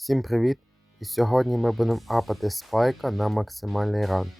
Всім привіт! І сьогодні ми будемо апати спайка на максимальний ранг.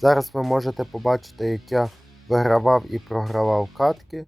Зараз ви можете побачити, як я вигравав і програвав катки,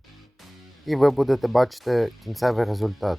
і ви будете бачити кінцевий результат.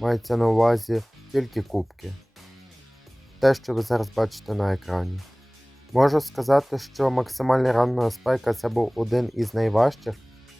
Мається на увазі тільки кубки. Те, що ви зараз бачите на екрані. Можу сказати, що максимальний ранг на спайка це був один із найважчих,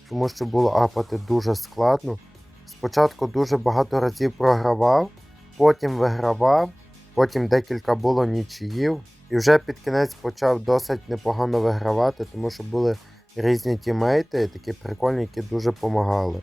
тому що було апати дуже складно. Спочатку дуже багато разів програвав, потім вигравав, потім декілька було нічиїв. І вже під кінець почав досить непогано вигравати, тому що були різні тімейти, такі прикольні, які дуже допомагали.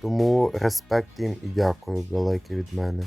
Тому респект їм і дякую велике від мене.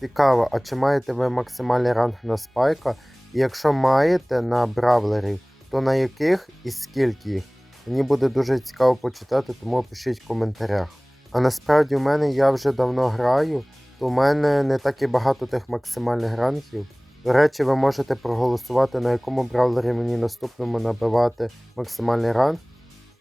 Цікаво, а чи маєте ви максимальний ранг на спайка? І якщо маєте на бравлерів, то на яких і скільки їх? Мені буде дуже цікаво почитати, тому пишіть в коментарях. А насправді в мене я вже давно граю, в мене не так і багато тих максимальних ранків. До речі, ви можете проголосувати, на якому бравлері мені наступному набивати максимальний ранг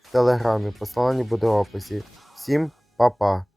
в телеграмі. Посилання буде в описі. Всім па-па!